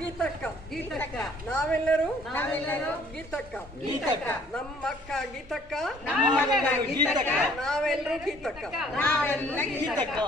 ಗೀತಕ್ಕ. ಗೀತಕ್ಕ. ನಾವೆಲ್ಲರೂ ನಾವೆಲ್ಲರೂ ಗೀತಕ್ಕ. ಗೀತಕ್ಕ. ನಮ್ಮಕ್ಕ ಗೀತಕ್ಕ. ನಮ್ಮಕ್ಕ ಗೀತಕ್ಕ. ನಾವೆಲ್ಲರೂ ಗೀತಕ್ಕ. ನಾವೆಲ್ಲ ಗೀತಕ್ಕ.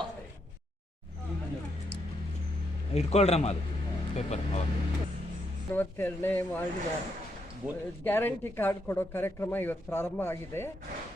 ಇಟ್ಕೊಳ್ರಮ್ಮ ಅದು. ಪೇಪರ್ ಅರವತ್ತೆರಡನೇ ವಾರ್ಡಿನ ಗ್ಯಾರಂಟಿ ಕಾರ್ಡ್ ಕೊಡೋ ಕಾರ್ಯಕ್ರಮ ಇವತ್ತು ಪ್ರಾರಂಭ ಆಗಿದೆ.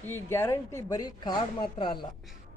ಈ ಗ್ಯಾರಂಟಿ ಬರೀ ಕಾರ್ಡ್ ಮಾತ್ರ ಅಲ್ಲ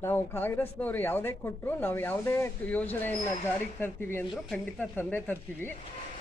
ನಾವು ಕಾಂಗ್ರೆಸ್ನವರು ಯಾವುದೇ ಕೊಟ್ಟರು ನಾವು ಯಾವುದೇ ಯೋಜನೆಯನ್ನು ಜಾರಿಗೆ ತರ್ತೀವಿ ಅಂದರೂ ಖಂಡಿತ ತಂದೆ ತರ್ತೀವಿ.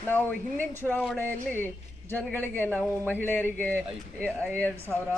ನಾವು ಹಿಂದಿನ ಚುನಾವಣೆಯಲ್ಲಿ ಜನಗಳಿಗೆ ನಾವು ಮಹಿಳೆಯರಿಗೆ ಎರಡು ಸಾವಿರ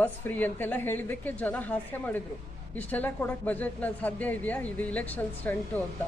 ಬಸ್ ಫ್ರೀ ಅಂತೆಲ್ಲ ಹೇಳಿದ್ದಕ್ಕೆ ಜನ ಹಾಸ್ಯ ಮಾಡಿದರು. ಇಷ್ಟೆಲ್ಲ ಕೊಡೋಕ್ಕೆ ಬಜೆಟ್ನ ಸಾಧ್ಯ ಇದೆಯಾ? ಇದು ಇಲೆಕ್ಷನ್ ಸ್ಟಂಟು ಅಂತ.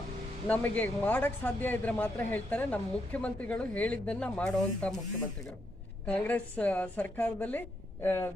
ನಮಗೆ ಮಾಡೋಕ್ಕೆ ಸಾಧ್ಯ ಇದ್ರೆ ಮಾತ್ರ ಹೇಳ್ತಾರೆ. ನಮ್ಮ ಮುಖ್ಯಮಂತ್ರಿಗಳು ಹೇಳಿದ್ದನ್ನು ಮಾಡೋವಂಥ ಮುಖ್ಯಮಂತ್ರಿಗಳು. ಕಾಂಗ್ರೆಸ್ ಸರ್ಕಾರದಲ್ಲಿ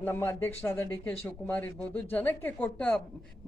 ನಮ್ಮ ಅಧ್ಯಕ್ಷರಾದ ಡಿ ಕೆ ಶಿವಕುಮಾರ್ ಇರ್ಬೋದು, ಜನಕ್ಕೆ ಕೊಟ್ಟ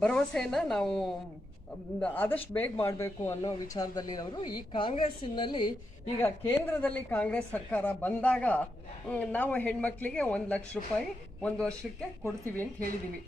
ಭರವಸೆಯನ್ನು ನಾವು ಆದಷ್ಟು ಬೇಗ ಮಾಡಬೇಕು ಅನ್ನೋ ವಿಚಾರದಲ್ಲಿ ಅವರು ಈ ಕಾಂಗ್ರೆಸ್ಸಿನಲ್ಲಿ ಈಗ ಕೇಂದ್ರದಲ್ಲಿ ಕಾಂಗ್ರೆಸ್ ಸರ್ಕಾರ ಬಂದಾಗ ನಾವು ಹೆಣ್ಮಕ್ಳಿಗೆ ಒಂದು ಲಕ್ಷ ರೂಪಾಯಿ ಒಂದು ವರ್ಷಕ್ಕೆ ಕೊಡ್ತೀವಿ ಅಂತ ಹೇಳಿದ್ದೀವಿ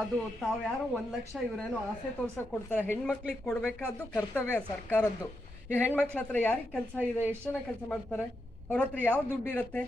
ಅದು ತಾವು ಯಾರೋ ಒಂದು ಲಕ್ಷ ಇವರೇನೋ ಆಸೆ ತೋರ್ಸೋಕೆ ಕೊಡ್ತಾರೆ. ಹೆಣ್ಮಕ್ಳಿಗೆ ಕೊಡಬೇಕಾದ್ದು ಕರ್ತವ್ಯ ಸರ್ಕಾರದ್ದು. ಈ ಹೆಣ್ಮಕ್ಳ ಹತ್ರ ಯಾರಿಗೆ ಕೆಲಸ ಇದೆ? ಎಷ್ಟು ಜನ ಕೆಲಸ ಮಾಡ್ತಾರೆ? ಅವ್ರ ಹತ್ರ ಯಾವ ದುಡ್ಡು ಇರುತ್ತೆ?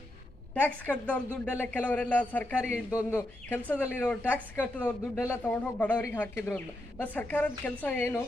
ಟ್ಯಾಕ್ಸ್ ಕಟ್ಟಿದವ್ರ ದುಡ್ಡೆಲ್ಲ ಕೆಲವರೆಲ್ಲ ಸರ್ಕಾರಿ ಇದೊಂದು ಕೆಲಸದಲ್ಲಿರೋರು ಟ್ಯಾಕ್ಸ್ ಕಟ್ಟಿದವ್ರ ದುಡ್ಡೆಲ್ಲ ತೊಗೊಂಡೋಗಿ ಬಡವರಿಗೆ ಹಾಕಿದ್ರು ಅಂತ ಮತ್ತು ಸರ್ಕಾರದ ಕೆಲಸ ಏನು?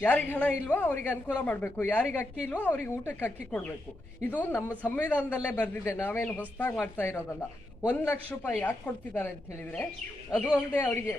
ಯಾರಿಗೆ ಹಣ ಇಲ್ವೋ ಅವರಿಗೆ ಅನುಕೂಲ ಮಾಡಬೇಕು. ಯಾರಿಗೆ ಅಕ್ಕಿ ಇಲ್ವೋ ಅವರಿಗೆ ಊಟಕ್ಕೆ ಅಕ್ಕಿ ಕೊಡಬೇಕು. ಇದು ನಮ್ಮ ಸಂವಿಧಾನದಲ್ಲೇ ಬರೆದಿದೆ. ನಾವೇನು ಹೊಸದಾಗಿ ಮಾಡ್ತಾ ಇರೋದಲ್ಲ. ಒಂದು ಲಕ್ಷ ರೂಪಾಯಿ ಯಾಕೆ ಕೊಡ್ತಿದ್ದಾರೆ ಅಂತ ಹೇಳಿದರೆ, ಅದು ಅಲ್ಲದೆ ಅವರಿಗೆ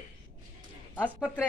ಆಸ್ಪತ್ರೆ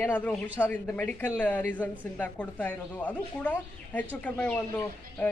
ಏನಾದರೂ ಹುಷಾರಿಲ್ಲದೆ ಮೆಡಿಕಲ್ ರೀಸನ್ಸಿಂದ ಕೊಡ್ತಾ ಇರೋದು, ಅದು ಕೂಡ ಹೆಚ್ಚು ಕಡಿಮೆ ಒಂದು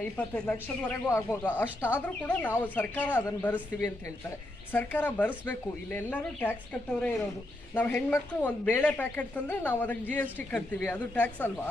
ಇಪ್ಪತ್ತೈದು ಲಕ್ಷದವರೆಗೂ ಆಗ್ಬೋದು. ಅಷ್ಟಾದರೂ ಕೂಡ ನಾವು ಸರ್ಕಾರ ಅದನ್ನು ಭರಿಸ್ತೀವಿ ಅಂತ ಹೇಳ್ತಾರೆ. ಸರ್ಕಾರ ಭರಿಸ್ಬೇಕು ಇಲ್ಲೆಲ್ಲರೂ ಟ್ಯಾಕ್ಸ್ ಕಟ್ಟೋರೇ ಇರೋದು. ನಾವು ಹೆಣ್ಮಕ್ಳು ಒಂದು ಬೇಳೆ ಪ್ಯಾಕೆಟ್ ತಂದರೆ ನಾವು ಅದಕ್ಕೆ ಜಿ ಎಸ್ ಟಿ ಕಟ್ತೀವಿ. ಅದು ಟ್ಯಾಕ್ಸ್ ಅಲ್ವಾ?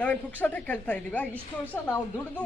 ನಾವೇನು ಪುಕ್ಷಟೆ ಕೇಳ್ತಾ ಇದ್ದೀವ. ಇಷ್ಟು ವರ್ಷ ನಾವು ದುಡಿದು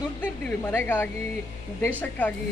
ದುಡ್ದಿರ್ತೀವಿ ಮನೆಗಾಗಿ ದೇಶಕ್ಕಾಗಿ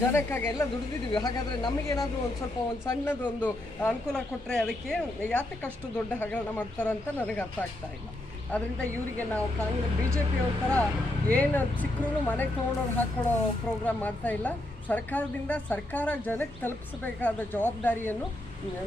ಜನಕ್ಕಾಗಿ ಎಲ್ಲ ದುಡಿದಿದ್ದೀವಿ. ಹಾಗಾದರೆ ನಮಗೇನಾದರೂ ಒಂದು ಸ್ವಲ್ಪ ಒಂದು ಸಣ್ಣದೊಂದು ಅನುಕೂಲ ಕೊಟ್ಟರೆ ಅದಕ್ಕೆ ಯಾತಕ್ಕಷ್ಟು ದೊಡ್ಡ ಹಗರಣ ಮಾಡ್ತಾರಂತ ನನಗೆ ಅರ್ಥ ಆಗ್ತಾ ಇಲ್ಲ. ಅದರಿಂದ ಇವರಿಗೆ ನಾವು ಕಾಂಗ್ರೆಸ್ ಬಿ ಜೆ ಪಿಯವ್ರ ಥರ ಏನು ಸಿಕ್ಕರೂ ಮನೆಗೆ ತೊಗೊಂಡೋಗಿ ಹಾಕ್ಕೊಡೋ ಪ್ರೋಗ್ರಾಮ್ ಮಾಡ್ತಾ ಇಲ್ಲ. ಸರ್ಕಾರದಿಂದ ಸರ್ಕಾರ ಜನಕ್ಕೆ ತಲುಪಿಸಬೇಕಾದ ಜವಾಬ್ದಾರಿಯನ್ನು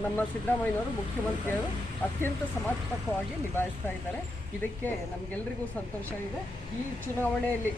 ನಮ್ಮ ಸಿದ್ದರಾಮಯ್ಯನವರು ಮುಖ್ಯಮಂತ್ರಿಯವರು ಅತ್ಯಂತ ಸಮರ್ಪಕವಾಗಿ ನಿಭಾಯಿಸ್ತಾ ಇದ್ದಾರೆ. ಇದಕ್ಕೆ ನಮಗೆಲ್ಲರಿಗೂ ಸಂತೋಷ ಇದೆ. ಈ ಚುನಾವಣೆಯಲ್ಲಿ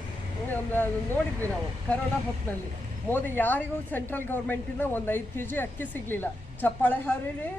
ನೋಡಿದ್ವಿ ನಾವು ಕರೋನಾ ಹೊತ್ತಿನಲ್ಲಿ ಮೋದಿ ಯಾರಿಗೂ ಸೆಂಟ್ರಲ್ ಗೌರ್ಮೆಂಟಿಂದ ಒಂದು ಐದು ಕೆ ಜಿ ಅಕ್ಕಿ ಸಿಗಲಿಲ್ಲ. ಚಪ್ಪಾಳೆ ಹಾರಿರಿ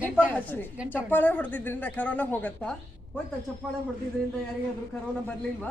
ದೀಪ ಹಚ್ಚಿರಿ ಚಪ್ಪಾಳೆ ಹೊಡೆದಿದ್ರಿಂದ ಕರೋನಾ ಹೋಗತ್ತಾ? ಹೋಯ್ತಾ ಚಪ್ಪಾಳೆ ಹೊಡೆದಿದ್ರಿಂದ ಯಾರಿಗಾದ್ರೂ ಕರೋನಾ ಬರ್ಲಿಲ್ವಾ?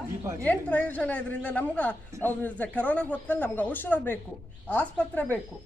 ಏನ್ ಪ್ರಯೋಜನ ಇದರಿಂದ ನಮ್ಗೆ ಕರೋನಾ ಹೊತ್ತಲ್ಲಿ ನಮ್ಗೆ ಔಷಧ ಬೇಕು ಆಸ್ಪತ್ರೆ ಬೇಕು.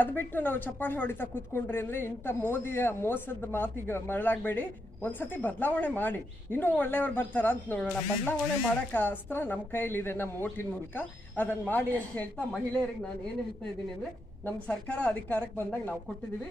ಅದು ಬಿಟ್ಟು ನಾವು ಚಪ್ಪಾಳೆ ಹೊಡಿತಾ ಕೂತ್ಕೊಂಡ್ರಿ ಅಂದ್ರೆ ಇಂಥ ಮೋದಿಯ ಮೋಸದ ಮಾತಿಗೆ ಮರಳಾಗಬೇಡಿ. ಒಂದ್ಸತಿ ಬದಲಾವಣೆ ಮಾಡಿ. ಇನ್ನೂ ಒಳ್ಳೆಯವ್ರು ಬರ್ತಾರ ಅಂತ ನೋಡೋಣ. ಬದಲಾವಣೆ ಮಾಡಕ್ಕ ಅಸ್ತ್ರ ನಮ್ಮ ಕೈಯಲ್ಲಿದೆ ನಮ್ಮ ಓಟಿನ ಮೂಲಕ. ಅದನ್ನ ಮಾಡಿ ಅಂತ ಹೇಳ್ತಾ ಮಹಿಳೆಯರಿಗೆ ನಾನು ಏನು ಹೇಳ್ತಾ ಇದ್ದೀನಿ ಅಂದರೆ ನಮ್ಮ ಸರ್ಕಾರ ಅಧಿಕಾರಕ್ಕೆ ಬಂದಾಗ ನಾವು ಕೊಟ್ಟಿದ್ದೀವಿ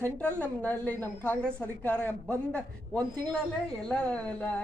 ಸೆಂಟ್ರಲ್ ನಮ್ಮಲ್ಲಿ ನಮ್ಮ ಕಾಂಗ್ರೆಸ್ ಅಧಿಕಾರ ಬಂದ ಒಂದು ತಿಂಗಳಲ್ಲೇ ಎಲ್ಲ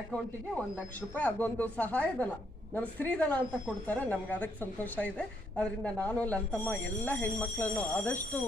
ಅಕೌಂಟಿಗೆ ಒಂದು ಲಕ್ಷ ರೂಪಾಯಿ ಅದೊಂದು ಸಹಾಯಧನ ನಮ್ಮ ಸ್ತ್ರೀಧನ ಅಂತ ಕೊಡ್ತಾರೆ, ನಮ್ಗೆ ಅದಕ್ಕೆ ಸಂತೋಷ ಇದೆ. ಅದರಿಂದ ನಾನು, ಲಲಿತಮ್ಮ, ಎಲ್ಲ ಹೆಣ್ಮಕ್ಳನ್ನು ಆದಷ್ಟು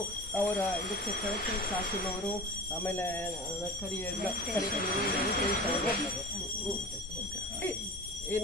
ಅವರ ಇದಕ್ಕೆ ಕಳಿಸಿ ಸಾಕಿನವರು ಆಮೇಲೆ ಕರಿ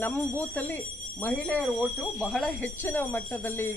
ನಮ್ಮ ಬೂತಲ್ಲಿ ಮಹಿಳೆಯರ ಓಟು ಬಹಳ ಹೆಚ್ಚಿನ ಮಟ್ಟದಲ್ಲಿ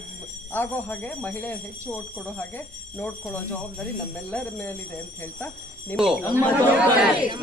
ಆಗೋ ಹಾಗೆ ಮಹಿಳೆಯರು ಹೆಚ್ಚು ಓಟ್ ಕೊಡೋ ಹಾಗೆ ನೋಡ್ಕೊಳ್ಳೋ ಜವಾಬ್ದಾರಿ ನಮ್ಮೆಲ್ಲರ ಮೇಲಿದೆ ಅಂತ ಹೇಳ್ತಾ ನಿಮ್ಮ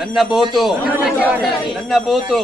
ನನ್ನ ಬೋತು. ನನ್ನ ಬೋತು.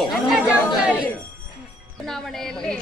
ಚುನಾವಣೆಯಲ್ಲಿ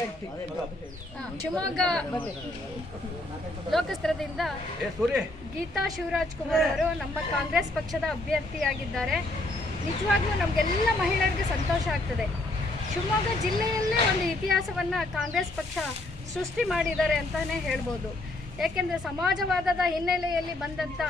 ಶಿವಮೊಗ್ಗ ಲೋಕಸ್ತ್ರದಿಂದ ಗೀತಾ ಶಿವರಾಜ್ ಕುಮಾರ್ ಅವರು ನಮ್ಮ ಕಾಂಗ್ರೆಸ್ ಪಕ್ಷದ ಅಭ್ಯರ್ಥಿಯಾಗಿದ್ದಾರೆ. ನಿಜವಾಗ್ಲೂ ನಮಗೆಲ್ಲ ಮಹಿಳೆಯರಿಗೆ ಸಂತೋಷ ಆಗ್ತದೆ. ಶಿವಮೊಗ್ಗ ಜಿಲ್ಲೆಯಲ್ಲೇ ಒಂದು ಇತಿಹಾಸವನ್ನ ಕಾಂಗ್ರೆಸ್ ಪಕ್ಷ ಸೃಷ್ಟಿ ಮಾಡಿದ್ದಾರೆ ಅಂತಲೇ ಹೇಳ್ಬೋದು. ಯಾಕೆಂದರೆ ಸಮಾಜವಾದದ ಹಿನ್ನೆಲೆಯಲ್ಲಿ ಬಂದಂಥ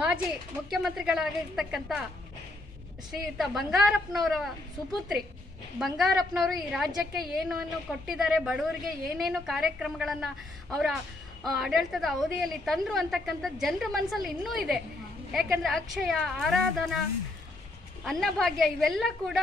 ಮಾಜಿ ಮುಖ್ಯಮಂತ್ರಿಗಳಾಗಿರ್ತಕ್ಕಂಥ ಶ್ರೀಯುತ ಬಂಗಾರಪ್ಪನವರ ಸುಪುತ್ರಿ. ಬಂಗಾರಪ್ಪನವರು ಈ ರಾಜ್ಯಕ್ಕೆ ಏನನ್ನು ಕೊಟ್ಟಿದ್ದಾರೆ, ಬಡವರಿಗೆ ಏನೇನು ಕಾರ್ಯಕ್ರಮಗಳನ್ನು ಅವರ ಆಡಳಿತದ ಅವಧಿಯಲ್ಲಿ ತಂದರು ಅಂತಕ್ಕಂಥ ಜನರ ಮನಸ್ಸಲ್ಲಿ ಇನ್ನೂ ಇದೆ. ಯಾಕೆಂದರೆ ಅಕ್ಷಯ, ಆರಾಧನಾ ಅನ್ನಭಾಗ್ಯ ಇವೆಲ್ಲ ಕೂಡ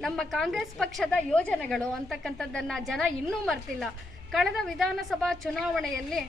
ನಮ್ಮ ಕಾಂಗ್ರೆಸ್ ಪಕ್ಷದ ಯೋಜನೆಗಳು ಅಂತಕ್ಕಂಥದ್ದನ್ನು ಜನ ಇನ್ನೂ ಮರ್ತಿಲ್ಲ. ಕಳೆದ ವಿಧಾನಸಭಾ ಚುನಾವಣೆಯಲ್ಲಿ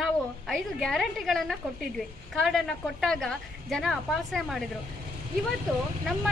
ನಾವು ಐದು ಗ್ಯಾರಂಟಿಗಳನ್ನು ಕೊಟ್ಟಿದ್ವಿ. ಕಾರ್ಡನ್ನು ಕೊಟ್ಟಾಗ ಜನ ಅಪಾಸೆ ಮಾಡಿದರು. ಇವತ್ತು ನಮ್ಮ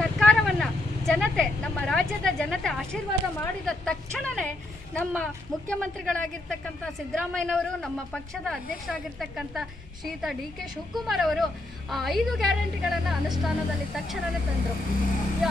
ಸರ್ಕಾರವನ್ನು ಜನತೆ, ನಮ್ಮ ರಾಜ್ಯದ ಜನತೆ ಆಶೀರ್ವಾದ ಮಾಡಿದ ತಕ್ಷಣವೇ ನಮ್ಮ ಮುಖ್ಯಮಂತ್ರಿಗಳಾಗಿರ್ತಕ್ಕಂಥ ಸಿದ್ದರಾಮಯ್ಯನವರು, ನಮ್ಮ ಪಕ್ಷದ ಅಧ್ಯಕ್ಷ ಆಗಿರ್ತಕ್ಕಂಥ ಶ್ರೀಯುತ ಡಿ ಕೆ ಶಿವಕುಮಾರ್ ಅವರು, ಆ ಐದು ಗ್ಯಾರಂಟಿಗಳನ್ನು ಅನುಷ್ಠಾನದಲ್ಲಿ ತಕ್ಷಣವೇ ತಂದರು.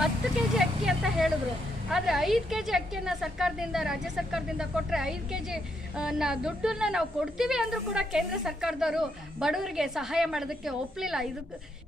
ಹತ್ತು ಕೆ ಜಿ ಅಕ್ಕಿ ಅಂತ ಹೇಳಿದ್ರು. ಆದರೆ ಐದು ಕೆ ಜಿ ಅಕ್ಕಿಯನ್ನು ಸರ್ಕಾರದಿಂದ, ರಾಜ್ಯ ಸರ್ಕಾರದಿಂದ ಕೊಟ್ಟರೆ ಐದು ಕೆ ಜಿ ದುಡ್ಡನ್ನ ನಾವು ಕೊಡ್ತೀವಿ ಅಂದರೂ ಕೂಡ ಕೇಂದ್ರ ಸರ್ಕಾರದವರು ಬಡವರಿಗೆ ಸಹಾಯ ಮಾಡೋದಕ್ಕೆ ಒಪ್ಪಲಿಲ್ಲ ಇದು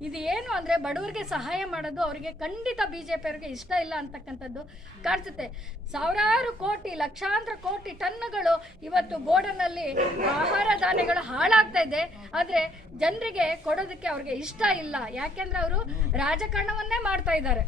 ಇದು ಏನು ಅಂದರೆ ಬಡವರಿಗೆ ಸಹಾಯ ಮಾಡೋದು ಅವರಿಗೆ ಖಂಡಿತ ಬಿ ಜೆ ಪಿಯವರಿಗೆ ಇಷ್ಟ ಇಲ್ಲ ಅಂತಕ್ಕಂಥದ್ದು ಕಾಣಿಸುತ್ತೆ. ಸಾವಿರಾರು ಕೋಟಿ ಲಕ್ಷಾಂತರ ಕೋಟಿ ಟನ್ಗಳು ಇವತ್ತು ಬೋರ್ಡನಲ್ಲಿ ಆಹಾರ ಧಾನ್ಯಗಳು ಹಾಳಾಗ್ತಾ ಇದೆ. ಆದ್ರೆ ಜನರಿಗೆ ಕೊಡೋದಕ್ಕೆ ಅವ್ರಿಗೆ ಇಷ್ಟ ಇಲ್ಲ. ಯಾಕೆಂದ್ರೆ ಅವರು ರಾಜಕಾರಣವನ್ನೇ ಮಾಡ್ತಾ ಇದ್ದಾರೆ.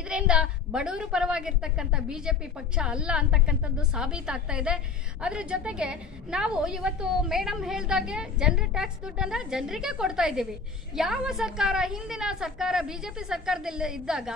ಇದರಿಂದ ಬಡವರು ಪರವಾಗಿರ್ತಕ್ಕಂಥ ಬಿ ಜೆ ಪಿ ಪಕ್ಷ ಅಲ್ಲ ಅಂತಕ್ಕಂಥದ್ದು ಸಾಬೀತಾಗ್ತಾ ಇದೆ. ಅದ್ರ ಜೊತೆಗೆ ನಾವು ಇವತ್ತು ಮೇಡಮ್ ಹೇಳ್ದಾಗೆ ಜನರ ಟ್ಯಾಕ್ಸ್ ದುಡ್ಡನ್ನು ಜನರಿಗೆ ಕೊಡ್ತಾ ಇದ್ದೀವಿ. ಯಾವ ಸರ್ಕಾರ, ಹಿಂದಿನ ಸರ್ಕಾರ ಬಿ ಜೆ ಪಿ ಸರ್ಕಾರದಲ್ಲಿ ಇದ್ದಾಗ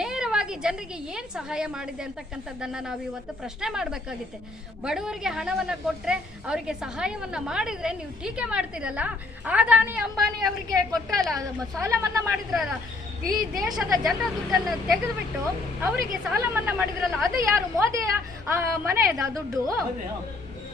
ನೇರವಾಗಿ ಜನರಿಗೆ ಏನು ಸಹಾಯ ಮಾಡಿದೆ ಅಂತಕ್ಕಂಥದ್ದನ್ನು ನಾವು ಇವತ್ತು ಪ್ರಶ್ನೆ ಮಾಡಬೇಕಾಗಿತ್ತೆ. ಬಡವರಿಗೆ ಹಣವನ್ನು ಕೊಟ್ಟರೆ ಅವರಿಗೆ ಸಹಾಯವನ್ನು ಮಾಡಿದರೆ ನೀವು ಟೀಕೆ ಮಾಡ್ತೀರಲ್ಲ? ಆದಾನಿ, ಅಂಬಾನಿ ಅವರಿಗೆ ಕೊಟ್ಟಲ್ಲ ಸಾಲ ಮನ್ನಾ ಮಾಡಿದ್ರಲ್ಲ? ಈ ದೇಶದ ಜನರ ದುಡ್ಡನ್ನು ತೆಗೆದುಬಿಟ್ಟು ಅವರಿಗೆ ಸಾಲ ಮನ್ನಾ ಮಾಡಿದ್ರಲ್ಲ ಅದು ಯಾರು? ಮೋದಿಯ ಮನೆ ಮನೆಯದ ದುಡ್ಡು?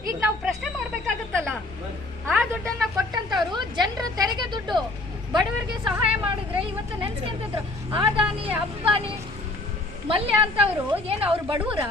ಈಗ ನಾವು ಪ್ರಶ್ನೆ ಮಾಡ್ಬೇಕಾಗತ್ತಲ್ಲ. ಆ ದುಡ್ಡನ್ನ ಕೊಟ್ಟಂತವ್ರು ಜನರ ತೆರಿಗೆ ದುಡ್ಡು. ಬಡವರಿಗೆ ಸಹಾಯ ಮಾಡಿದ್ರೆ ಇವತ್ತು ನೆನ್ಸ್ಕೊಂತಿದ್ರು. ಆದಾನಿ ಅಂಬಾನಿ ಮಲ್ಯ ಅಂತವ್ರು ಏನು ಅವ್ರು ಬಡವರ?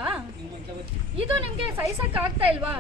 ಇದು ನಿಮ್ಗೆ ಸಹಿಸಕ್ ಆಗ್ತಾ ಇಲ್ವಾ?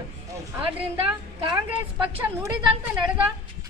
ಆದ್ರಿಂದ ಕಾಂಗ್ರೆಸ್ ಪಕ್ಷ ನುಡಿದಂತೆ ನಡೆದ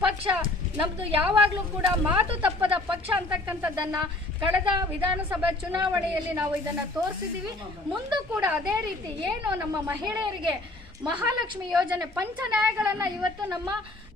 ಪಕ್ಷ. ನಮ್ದು ಯಾವಾಗಲೂ ಕೂಡ ಮಾತು ತಪ್ಪದ ಪಕ್ಷ ಅಂತಕ್ಕಂಥದ್ದನ್ನ ಕಳೆದ ವಿಧಾನಸಭಾ ಚುನಾವಣೆಯಲ್ಲಿ ನಾವು ಇದನ್ನ ತೋರಿಸಿದೀವಿ ಮುಂದೂ ಕೂಡ ಅದೇ ರೀತಿ ಏನು ನಮ್ಮ ಮಹಿಳೆಯರಿಗೆ ಮಹಾಲಕ್ಷ್ಮಿ ಯೋಜನೆ ಪಂಚ ನ್ಯಾಯಗಳನ್ನ ಇವತ್ತು ನಮ್ಮ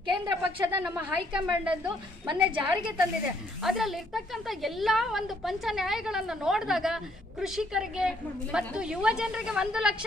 ಕೇಂದ್ರ ಪಕ್ಷದ ನಮ್ಮ ಹೈಕಮಾಂಡ್ ಅಂದು ಮೊನ್ನೆ ಜಾರಿಗೆ ತಂದಿದೆ. ಅದರಲ್ಲಿ ಇರ್ತಕ್ಕಂಥ ಎಲ್ಲ ಒಂದು ಪಂಚ ನ್ಯಾಯಗಳನ್ನು ನೋಡಿದಾಗ ಕೃಷಿಕರಿಗೆ ಮತ್ತು ಯುವ ಜನರಿಗೆ ಒಂದು ಲಕ್ಷ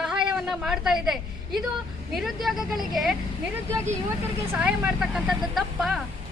ಸಹಾಯವನ್ನ ಮಾಡ್ತಾ ಇದೆ. ಇದು ನಿರುದ್ಯೋಗಗಳಿಗೆ, ನಿರುದ್ಯೋಗಿ ಯುವಕರಿಗೆ ಸಹಾಯ ಮಾಡ್ತಕ್ಕಂಥದ್ದು ತಪ್ಪ.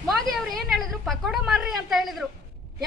ಮೋದಿ ಅವರು ಏನು ಹೇಳಿದ್ರು? ಪಕೋಡ ಮಾರ್ರಿ ಅಂತ ಹೇಳಿದ್ರು.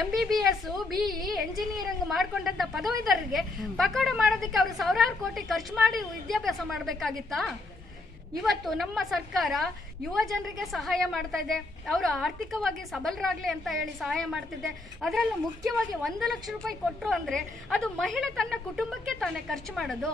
M B B S E engineering ಮಾಡ್ಕೊಂಡಂತ ಪದವೀಧರರಿಗೆ ಪಕೋಡ ಮಾಡೋದಕ್ಕೆ ಅವರು ಸಾವಿರಾರು ಕೋಟಿ ಖರ್ಚು ಮಾಡಿ ವಿದ್ಯಾಭ್ಯಾಸ ಮಾಡಬೇಕಾಗಿತ್ತಾ? ಇವತ್ತು ನಮ್ಮ ಸರ್ಕಾರ ಯುವ ಜನರಿಗೆ ಸಹಾಯ ಮಾಡ್ತಾ ಇದೆ. ಅವರು ಆರ್ಥಿಕವಾಗಿ ಸಬಲರಾಗಲಿ ಅಂತ ಹೇಳಿ ಸಹಾಯ ಮಾಡ್ತಿದ್ದೆ ಅದರಲ್ಲೂ ಮುಖ್ಯವಾಗಿ ಒಂದು ಲಕ್ಷ ರೂಪಾಯಿ ಕೊಟ್ಟರು ಅಂದರೆ ಅದು ಮಹಿಳೆ ತನ್ನ ಕುಟುಂಬಕ್ಕೆ ತಾನೇ ಖರ್ಚು ಮಾಡೋದು.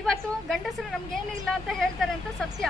ಇವತ್ತು ಗಂಡಸರು ನಮಗೇನಿಲ್ಲ ಅಂತ ಹೇಳ್ತಾರೆ ಅಂತ ಸತ್ಯ.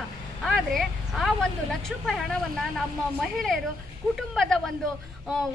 ಆದರೆ ಆ ಒಂದು ಲಕ್ಷ ರೂಪಾಯಿ ಹಣವನ್ನು ನಮ್ಮ ಮಹಿಳೆಯರು ಕುಟುಂಬದ ಒಂದು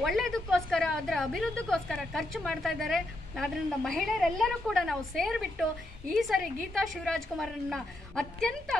ಒಳ್ಳೆಯದಕ್ಕೋಸ್ಕರ ಅದರ ಅಭಿವೃದ್ಧಿಗೋಸ್ಕರ ಖರ್ಚು ಮಾಡ್ತಾ ಇದ್ದಾರೆ. ಆದ್ದರಿಂದ ಮಹಿಳೆಯರೆಲ್ಲರೂ ಕೂಡ ನಾವು ಸೇರಿಬಿಟ್ಟು ಈ ಸರಿ ಗೀತಾ ಶಿವರಾಜ್ ಕುಮಾರನ್ನ ಅತ್ಯಂತ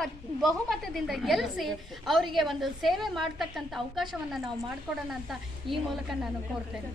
ಬಹುಮತದಿಂದ ಗೆಲ್ಲಿಸಿ ಅವರಿಗೆ ಒಂದು ಸೇವೆ ಮಾಡ್ತಕ್ಕಂಥ ಅವಕಾಶವನ್ನು ನಾವು ಮಾಡಿಕೊಡೋಣ ಅಂತ ಈ ಮೂಲಕ ನಾನು ಕೋರ್ತೇನೆ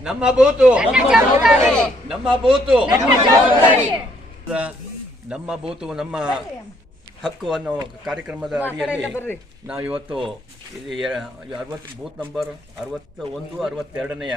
ನಮ್ಮ ಬೂತು. ನಮ್ಮ ಬೂತು. ನಮ್ಮ ಬೂತು ನಮ್ಮ ಹಕ್ಕು ಅನ್ನೋ ಕಾರ್ಯಕ್ರಮದ ಅಡಿಯಲ್ಲಿ ನಾವು ಇವತ್ತು ಇಲ್ಲಿ ಅರವತ್ತು ಬೂತ್ ನಂಬರ್ ಅರವತ್ತ ಒಂದು ಅರವತ್ತೆರಡನೆಯ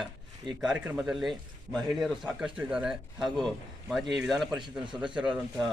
ಈ ಕಾರ್ಯಕ್ರಮದಲ್ಲಿ ಮಹಿಳೆಯರು ಸಾಕಷ್ಟು ಇದ್ದಾರೆ. ಹಾಗೂ ಮಾಜಿ ವಿಧಾನ ಪರಿಷತ್ತಿನ ಸದಸ್ಯರಾದಂತಹ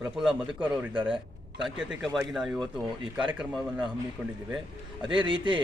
ಪ್ರಫುಲ್ಲ ಮಧುಕರ್ ಅವರಿದ್ದಾರೆ ಸಾಂಕೇತಿಕವಾಗಿ ನಾವು ಇವತ್ತು ಈ ಕಾರ್ಯಕ್ರಮವನ್ನು ಹಮ್ಮಿಕೊಂಡಿದ್ದೇವೆ. ಅದೇ ರೀತಿ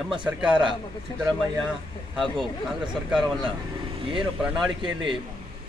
ನಮ್ಮ ಸರ್ಕಾರ ಸಿದ್ದರಾಮಯ್ಯ ಹಾಗೂ ಕಾಂಗ್ರೆಸ್ ಸರ್ಕಾರವನ್ನು ಏನು ಪ್ರಣಾಳಿಕೆಯಲ್ಲಿ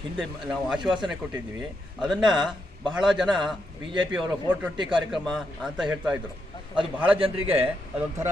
ಹಿಂದೆ ನಾವು ಆಶ್ವಾಸನೆ ಕೊಟ್ಟಿದ್ದೀವಿ. ಅದನ್ನು ಬಹಳ ಜನ ಬಿ ಜೆ ಪಿಯವರ ಫೋರ್ ಟ್ವೆಂಟಿ ಕಾರ್ಯಕ್ರಮ ಅಂತ ಹೇಳ್ತಾ ಇದ್ರು. ಅದು ಬಹಳ ಜನರಿಗೆ ಅದೊಂಥರ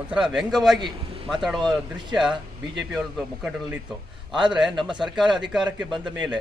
ಒಂಥರ ವ್ಯಂಗ್ಯವಾಗಿ ಮಾತಾಡುವ ದೃಶ್ಯ ಬಿ ಜೆ ಪಿಯವರದ್ದು ಮುಖಂಡರಲ್ಲಿತ್ತು ಆದರೆ ನಮ್ಮ ಸರ್ಕಾರ ಅಧಿಕಾರಕ್ಕೆ ಬಂದ ಮೇಲೆ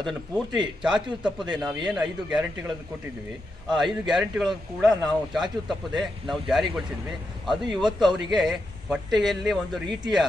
ಅದನ್ನು ಪೂರ್ತಿ ಚಾಚು ತಪ್ಪದೆ ನಾವು ಏನು ಐದು ಗ್ಯಾರಂಟಿಗಳನ್ನು ಕೊಟ್ಟಿದ್ದೀವಿ, ಆ ಐದು ಗ್ಯಾರಂಟಿಗಳನ್ನು ಕೂಡ ನಾವು ಚಾಚು ತಪ್ಪದೆ ನಾವು ಜಾರಿಗೊಳಿಸಿದ್ವಿ. ಅದು ಇವತ್ತು ಅವರಿಗೆ ಪಟ್ಟೆಯಲ್ಲಿ ಒಂದು ರೀತಿಯ,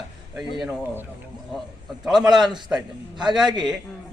ಏನು ತಳಮಳ ಅನ್ನಿಸ್ತಾ ಇದೆ. ಹಾಗಾಗಿ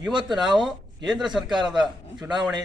ಇವತ್ತು ನಾವು ಕೇಂದ್ರ ಸರ್ಕಾರದ ಚುನಾವಣೆ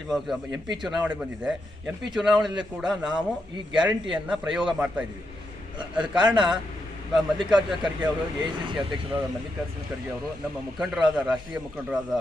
ಎಂ ಪಿ ಚುನಾವಣೆ ಬಂದಿದೆ. ಎಂ ಪಿ ಚುನಾವಣೆಯಲ್ಲಿ ಕೂಡ ನಾವು ಈ ಗ್ಯಾರಂಟಿಯನ್ನು ಪ್ರಯೋಗ ಮಾಡ್ತಾ ಇದ್ದೀವಿ. ಅದ ಕಾರಣ ಮಲ್ಲಿಕಾರ್ಜುನ ಖರ್ಗೆ ಅವರು ಎ ಐ ಸಿ ಸಿ ಅಧ್ಯಕ್ಷರಾದ ಮಲ್ಲಿಕಾರ್ಜುನ ಖರ್ಗೆ ಅವರು, ನಮ್ಮ ಮುಖಂಡರಾದ, ರಾಷ್ಟ್ರೀಯ ಮುಖಂಡರಾದ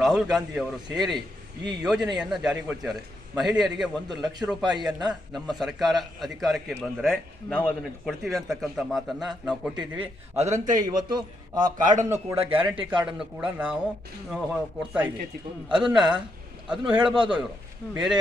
ರಾಹುಲ್ ಗಾಂಧಿ ಅವರು ಸೇರಿ ಈ ಯೋಜನೆಯನ್ನು ಜಾರಿಗೊಳಿಸಿದ್ದಾರೆ ಮಹಿಳೆಯರಿಗೆ ಒಂದು ಲಕ್ಷ ರೂಪಾಯಿಯನ್ನು ನಮ್ಮ ಸರ್ಕಾರ ಅಧಿಕಾರಕ್ಕೆ ಬಂದರೆ ನಾವು ಅದನ್ನು ಕೊಡ್ತೀವಿ ಅಂತಕ್ಕಂಥ ಮಾತನ್ನು ನಾವು ಕೊಟ್ಟಿದ್ದೀವಿ. ಅದರಂತೆ ಇವತ್ತು ಆ ಕಾರ್ಡನ್ನು ಕೂಡ, ಗ್ಯಾರಂಟಿ ಕಾರ್ಡನ್ನು ಕೂಡ ನಾವು ಕೊಡ್ತಾ ಇದ್ದೀವಿ. ಅದನ್ನು ಅದನ್ನು ಹೇಳ್ಬೋದು ಇವರು. ಬೇರೆ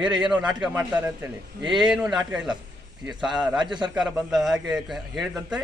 ಬೇರೆ ಏನೋ ನಾಟಕ ಮಾಡ್ತಾರೆ ಅಂತೇಳಿ ಏನೂ ನಾಟಕ ಇಲ್ಲ. ರಾಜ್ಯ ಸರ್ಕಾರ ಬಂದ ಹಾಗೆ ಹೇಳಿದಂತೆ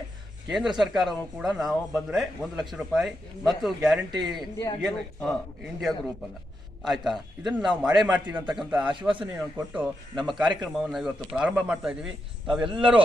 ಕೇಂದ್ರ ಸರ್ಕಾರವೂ ಕೂಡ ನಾವು ಬಂದರೆ ಒಂದು ಲಕ್ಷ ರೂಪಾಯಿ ಮತ್ತು ಗ್ಯಾರಂಟಿ ಏನು ಇಂಡಿಯಾ ಗ್ರೂಪ್ ಗ್ರೂಪನ್ನು ಆಯ್ತಾ? ಇದನ್ನು ನಾವು ಮಾಡೇ ಮಾಡ್ತೀವಿ ಅಂತಕ್ಕಂಥ ಆಶ್ವಾಸನೆಯನ್ನು ಕೊಟ್ಟು ನಮ್ಮ ಕಾರ್ಯಕ್ರಮವನ್ನು ಇವತ್ತು ಪ್ರಾರಂಭ ಮಾಡ್ತಾ ಇದ್ದೀವಿ. ತಾವೆಲ್ಲರೂ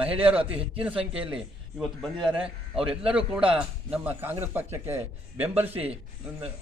ಮಹಿಳೆಯರು ಅತಿ ಹೆಚ್ಚಿನ ಸಂಖ್ಯೆಯಲ್ಲಿ ಇವತ್ತು ಬಂದಿದ್ದಾರೆ ಅವರೆಲ್ಲರೂ ಕೂಡ ನಮ್ಮ ಕಾಂಗ್ರೆಸ್ ಪಕ್ಷಕ್ಕೆ ಬೆಂಬಲಿಸಿ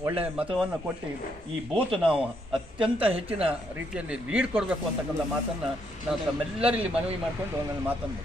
ಒಳ್ಳೆ ಮತವನ್ನು ಕೊಟ್ಟು ಈ ಬೂತ್ ನಾವು ಅತ್ಯಂತ ಹೆಚ್ಚಿನ ರೀತಿಯಲ್ಲಿ ಲೀಡ್ ಕೊಡಬೇಕು ಅಂತಕ್ಕಂಥ ಮಾತನ್ನು ನಾವು ತಮ್ಮೆಲ್ಲರಲ್ಲಿ ಮನವಿ ಮಾಡಿಕೊಂಡು ನನ್ನ ಮಾತನ್ನು.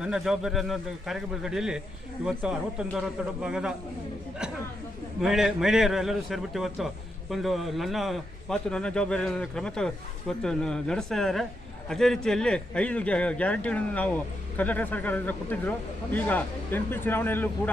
ನನ್ನ ಜವಾಬ್ದಾರಿ ಅನ್ನೋದು ಕಾರ್ಯಕ್ರಮದ ಗಡಿಯಲ್ಲಿ ಇವತ್ತು ಅರವತ್ತೊಂದು, ಅರವತ್ತೆರಡು ಭಾಗದ ಮಹಿಳೆ, ಮಹಿಳೆಯರು ಎಲ್ಲರೂ ಸೇರಿಬಿಟ್ಟು ಇವತ್ತು ಒಂದು ನನ್ನ ಮಾತು, ನನ್ನ ಜವಾಬ್ದಾರಿ ಕ್ರಮ ಇವತ್ತು ನಡೆಸ್ತಾ ಇದ್ದಾರೆ ಅದೇ ರೀತಿಯಲ್ಲಿ ಐದು ಗ್ಯಾರಂಟಿಗಳನ್ನು ನಾವು ಕರ್ನಾಟಕ ಸರ್ಕಾರದಿಂದ ಕೊಟ್ಟಿದ್ದರು ಈಗ ಎಂ ಪಿ ಚುನಾವಣೆಯಲ್ಲೂ ಕೂಡ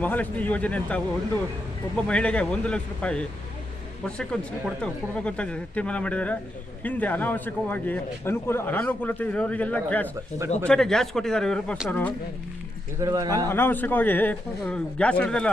ಮಹಾಲಕ್ಷ್ಮಿ ಯೋಜನೆ ಅಂತ ಒಂದು ಒಬ್ಬ ಮಹಿಳೆಗೆ ಒಂದು ಲಕ್ಷ ರೂಪಾಯಿ ವರ್ಷಕ್ಕೊಂದು ಕೊಡ್ತಾ, ಕೊಡಬೇಕು ಅಂತ ತೀರ್ಮಾನ ಮಾಡಿದ್ದಾರೆ. ಹಿಂದೆ ಅನಾವಶ್ಯಕವಾಗಿ ಅನುಕೂಲ, ಅನಾನುಕೂಲತೆ ಇರೋರಿಗೆಲ್ಲ ಗ್ಯಾಸ್ ಉಚ್ಚಟೆ ಗ್ಯಾಸ್ ಕೊಟ್ಟಿದ್ದಾರೆ ವಿರೋಪಕ್ಷರು ಅನ- ಅನಾವಶ್ಯಕವಾಗಿ ಗ್ಯಾಸ್ ಹಿಡಿದೆಲ್ಲ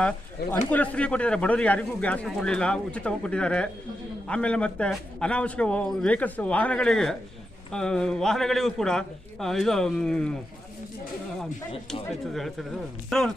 ಅನುಕೂಲಸ್ಥರಿಗೆ ಕೊಟ್ಟಿದ್ದಾರೆ. ಬಡವರಿಗೆ ಯಾರಿಗೂ ಗ್ಯಾಸ್ ಕೊಡಲಿಲ್ಲ, ಉಚಿತವಾಗಿ ಕೊಟ್ಟಿದ್ದಾರೆ. ಆಮೇಲೆ ಮತ್ತೆ ಅನಾವಶ್ಯಕ ವೆಹಿಕಲ್ಸ್ ವಾಹನಗಳಿಗೆ ವಾಹನಗಳಿಗೂ ಕೂಡ ಇದು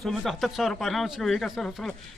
ಮ್, ಹತ್ತು ಸಾವಿರ ರೂಪಾಯಿ ಅನಾವಶ್ಯಕ ವೆಹಿಕಲ್ಸ್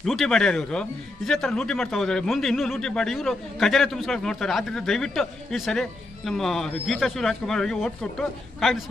ಲೂಟಿ ಮಾಡ್ಯಾರ ಇವರು ಇದೇ ಥರ ಲೂಟಿ ಮಾಡ್ತಾ ಹೋದರೆ ಮುಂದೆ ಇನ್ನೂ ಲೂಟಿ ಮಾಡಿ ಇವರು ಖಜಾನೆ ತುಂಬಿಸ್ಕೊಳಕ್ಕೆ ನೋಡ್ತಾರೆ ಆದ್ದರಿಂದ ದಯವಿಟ್ಟು ಈ ಸರಿ ನಮ್ಮ ಗೀತಾ ಶಿವರಾಜ್ಕುಮಾರ್ ಅವರಿಗೆ ಓಟ್ ಕೊಟ್ಟು ಕಾಂಗ್ರೆಸ್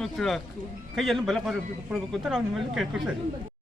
ಕೈಯನ್ನು ಬಲಪಡಬೇಕು ಅಂತ ನಾವು ನಿಮ್ಮಲ್ಲಿ ಕೇಳ್ಕೊಳ್ತಾ ಇದ್ದೀವಿ